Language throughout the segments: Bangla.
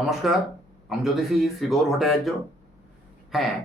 নমস্কার, আমি জ্যোতিষী শ্রী গৌর ভট্টাচার্য। হ্যাঁ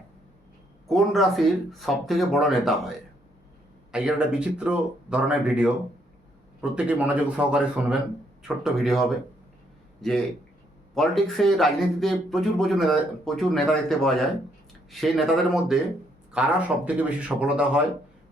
কোন রাশির সব থেকে বড় নেতা হয়? আজকের একটা বিচিত্র ধরনের ভিডিও, প্রত্যেকে মনোযোগ সহকারে শুনবেন, ছোট্ট ভিডিও হবে, যে পলিটিক্সে, রাজনীতিতে প্রচুর প্রচুর নেতা প্রচুর নেতা দেখতে পাওয়া যায়। সেই নেতাদের মধ্যে কারা সব থেকে বেশি সফলতা হয়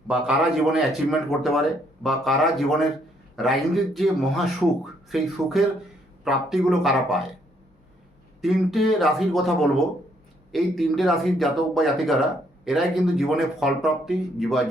বা কারা জীবনে অ্যাচিভমেন্ট করতে পারে বা কারা জীবনের রাজনীতির যে মহা সুখ, সেই সুখের প্রাপ্তিগুলো কারা পায়? তিনটে রাশির কথা বলব। এই তিনটে রাশির জাতক বা জাতিকারা, এরাই কিন্তু জীবনে ফলপ্রাপ্তি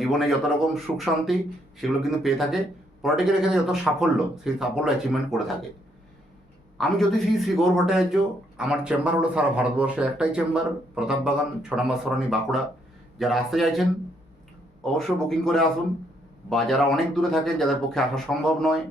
জীবনে যত রকম সুখ শান্তি সেগুলো কিন্তু পেয়ে থাকে। পলিটিক্যাল ক্ষেত্রে যত সাফল্য, সেই সাফল্য অ্যাচিভমেন্ট করে থাকে। আমি জ্যোতিষী শ্রী গৌর ভট্টাচার্য, আমার চেম্বার হলো সারা ভারতবর্ষে একটাই চেম্বার প্রতাপবাগান ছ নম্বর সরণি বাঁকুড়া। যারা আসতে চাইছেন অবশ্যই বুকিং করে আসুন বা যারা অনেক দূরে থাকেন, যাদের পক্ষে আসা সম্ভব নয়,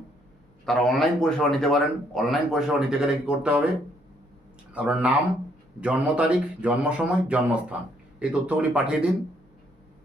তারা অনলাইন পরিষেবা নিতে পারেন। অনলাইন পরিষেবা নিতে গেলে কী করতে হবে? আপনার নাম, জন্ম তারিখ, জন্ম সময়, জন্মস্থান। এই তথ্যগুলি পাঠিয়ে দিন।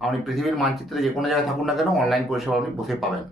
আপনি পৃথিবীর মানচিত্রে যে কোনো জায়গায় থাকুন না কেন অনলাইন পরিষেবা আপনি বসে পাবেন।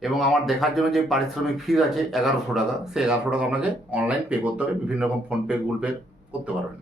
এবং আমার দেখার জন্য যে পারিশ্রমিক ফিজ আছে, এগারোশো টাকা, সেই এগারোশো টাকা আপনাকে অনলাইন পে করতে হবে। বিভিন্ন রকম ফোনপে গুগল পে করতে পারবেন।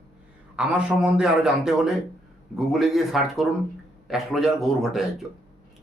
আমার সম্বন্ধে আরও জানতে হলে গুগলে গিয়ে সার্চ করুন অ্যাস্ট্রোলজার গৌর ভট্টাচার্য।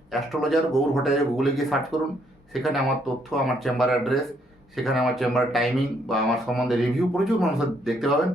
অ্যাস্ট্রোলজার গৌর ভট্টাচার্য গুগলে গিয়ে সার্চ করুন। সেখানে আমার তথ্য, আমার চেম্বার অ্যাড্রেস সেখানে আমার চেম্বার টাইমিং বা আমার সম্বন্ধে রিভিউ প্রচুর মানুষের দেখতে পাবেন।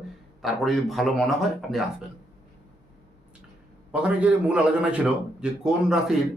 তারপরে যদি ভালো মনে হয়, আপনি আসবেন। প্রথমে যে মূল আলোচনা ছিল যে কোন রাশির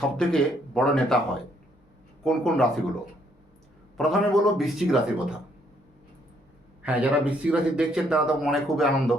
সব থেকে বড় নেতা হয়, কোন কোন রাশিগুলো? প্রথমে বলব বৃশ্চিক রাশির কথা। হ্যাঁ যারা বৃশ্চিক রাশি দেখছেন তারা তো মনে খুবই আনন্দ।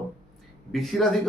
বৃশ্চিক রাশি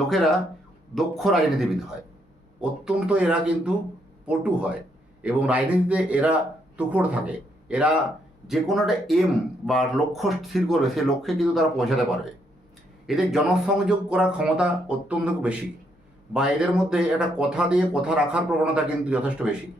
লোকেরা দক্ষ রাজনীতিবিদ হয়। অত্যন্ত এরা কিন্তু পটু হয়। এবং রাজনীতিতে এরা তুখোড় থাকে। এরা যে কোনো একটা এম বা লক্ষ্য স্থির করবে, সেই লক্ষ্যে কিন্তু তারা পৌঁছাতে পারবে। এদের জনসংযোগ করার ক্ষমতা অত্যন্ত বেশি বা এদের মধ্যে একটা কথা দিয়ে কথা রাখার প্রবণতা কিন্তু যথেষ্ট বেশি।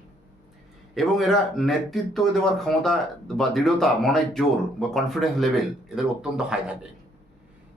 এবং এরা নেতৃত্ব দেওয়ার ক্ষমতা বা দৃঢ়তা, মনের জোর বা কনফিডেন্স লেভেল এদের অত্যন্ত হাই থাকে।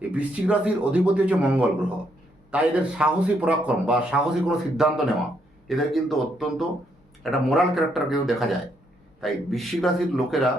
এই বৃশ্চিক রাশির অধিপতি হচ্ছে মঙ্গল গ্রহ। তাই এদের সাহসী পরাক্রম বা সাহসী কোনো সিদ্ধান্ত নেওয়া এদের কিন্তু অত্যন্ত একটা মোরাল ক্যারেক্টার কিন্তু দেখা যায়। তাই বৃশ্চিক রাশির লোকেরা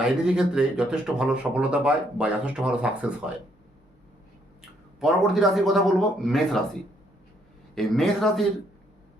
রাজনীতি ক্ষেত্রে যথেষ্ট ভালো সফলতা পায় বা যথেষ্ট ভালো সাকসেস হয়। পরবর্তী রাশির কথা বলব, মেষ রাশি। এই মেষ রাশির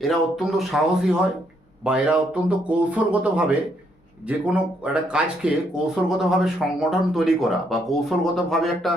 এরা অত্যন্ত সাহসী হয় বা এরা অত্যন্ত কৌশলগতভাবে যে কোনো একটা কাজকে কৌশলগতভাবে সংগঠন তৈরি করা বা কৌশলগতভাবে একটা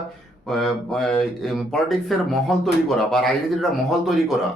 পলিটিক্সের মহল তৈরি করা বা রাজনীতির একটা মহল তৈরি করা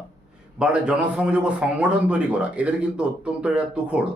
বা একটা জনসংযোগ সংগঠন তৈরি করা, এদের কিন্তু অত্যন্ত এরা তুখোড়।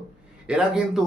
এরা কিন্তু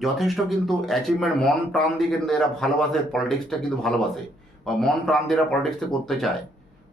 যথেষ্ট কিন্তু অ্যাচিভমেন্ট মন প্রাণ দিয়ে কিন্তু এরা ভালোবাসে পলিটিক্সটা কিন্তু ভালোবাসে বা মন প্রাণ দিয়ে এরা পলিটিক্সটা করতে চায়।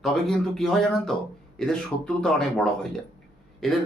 তবে কিন্তু কি হয় জানেন তো? এদের শত্রুতা অনেক বড় হয়ে যায়। এদের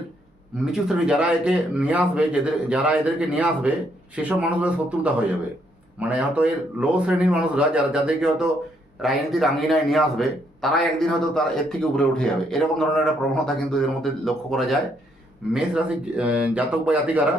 নিচু শ্রেণি যারা একে নিয়ে আসবে, যাদের, যারা এদেরকে নিয়ে আসবে, সেসব মানুষরা শত্রুতা হয়ে যাবে। মানে হয়তো এর লো শ্রেণির মানুষরা, যারা, যাদেরকে হয়তো রাজনীতির আঙ্গিনায় নিয়ে আসবে তারা একদিন হয়তো তারা এর থেকে উপরে উঠে যাবে। এরকম ধরনের একটা প্রবণতা কিন্তু এদের মধ্যে লক্ষ্য করা যায়। মেষ রাশির জাতক বা জাতিকারা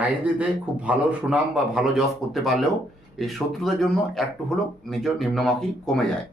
রাজনীতিতে খুব ভালো সুনাম বা ভালো যশ করতে পারলেও এই শত্রুতার জন্য একটু হলেও নিজের নিম্নমাখি কমে যায়।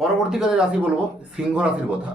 পরবর্তীকালে রাশি বলব সিংহ রাশির কথা।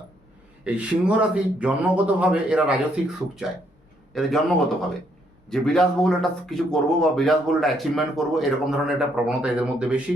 এই সিংহ রাশি জন্মগতভাবে এরা রাজসিক সুখ চায়। এরা জন্মগতভাবে। যে বিলাসবহুল একটা কিছু করব বা বিলাসবহুল একটা অ্যাচিভমেন্ট করব, এরকম ধরনের একটা প্রবণতা এদের মধ্যে বেশি।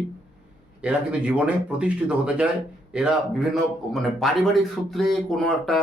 এরা কিন্তু জীবনে প্রতিষ্ঠিত হতে চায়। এরা বিভিন্ন মানে পারিবারিক সূত্রে কোনো একটা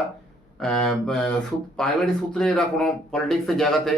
পারিবারিক সূত্রে এরা কোনো পলিটিক্সের জায়গাতে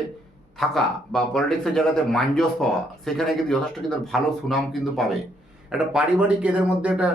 থাকা বা পলিটিক্সের জায়গাতে মাঞ্জস পাওয়া, সেখানে কিন্তু যথেষ্ট কিন্তু ভালো সুনাম কিন্তু পাবে। একটা পারিবারিক এদের মধ্যে একটা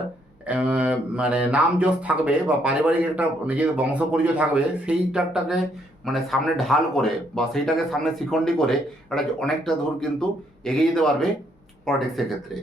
মানে নাম যশ থাকবে বা পারিবারিক একটা নিজেদের বংশ পরিচয় থাকবে সেইটাকে মানে সামনে ঢাল করে বা সেইটাকে সামনে শিখণ্ডি করে একটা অনেকটা দূর কিন্তু এগিয়ে যেতে পারবে পলিটিক্সের ক্ষেত্রে।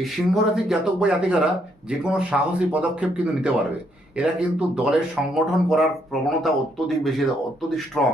এই সিংহ রাশির জাতক বা জাতিকারা যে কোনো সাহসী পদক্ষেপ কিন্তু নিতে পারবে। এরা কিন্তু দলের সংগঠন করার প্রবণতা অত্যধিক বেশি, অত্যধিক স্ট্রং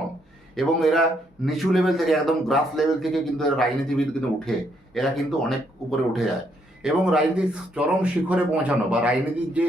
এবং এরা নিচু লেভেল থেকে একদম গ্রাস লেভেল থেকে কিন্তু এরা রাজনীতিবিদ কিন্তু উঠে। এরা কিন্তু অনেক উপরে উঠে যায়। এবং রাজনীতির চরম শিখরে পৌঁছানো বা রাজনীতির যে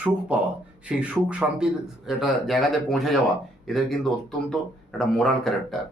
সুখ পাওয়া, সেই সুখ, শান্তির একটা জায়গাতে পৌঁছে যাওয়া, এদের কিন্তু অত্যন্ত একটা মোরাল ক্যারেক্টার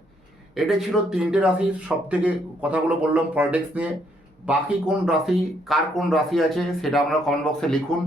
এটা ছিল তিনটে রাশির সব থেকে কথাগুলো বললাম পলিটিক্স নিয়ে। বাকি কোন রাশি, কার কোন রাশি আছে সেটা আপনারা কমেন্ট বক্সে লিখুন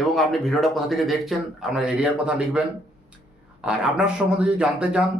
এবং আপনি ভিডিওটা কোথা থেকে দেখছেন, আপনার এরিয়ার কথা লিখবেন। আর আপনার সম্বন্ধে যদি জানতে চান,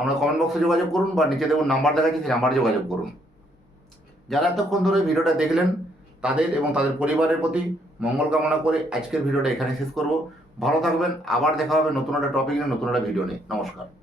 আমরা কমেন্ট বক্সে যোগাযোগ করুন বা নিচে দেখুন নাম্বার দেখাচ্ছি, সেই নাম্বারে যোগাযোগ করুন। যারা এতক্ষণ ধরে ভিডিওটা দেখলেন, তাদের এবং তাদের পরিবারের প্রতি মঙ্গল কামনা করে আজকের ভিডিওটা এখানে শেষ করব। ভালো থাকবেন, আবার দেখা হবে নতুন একটা টপিক নিয়ে, নতুন একটা ভিডিও নিয়ে। নমস্কার।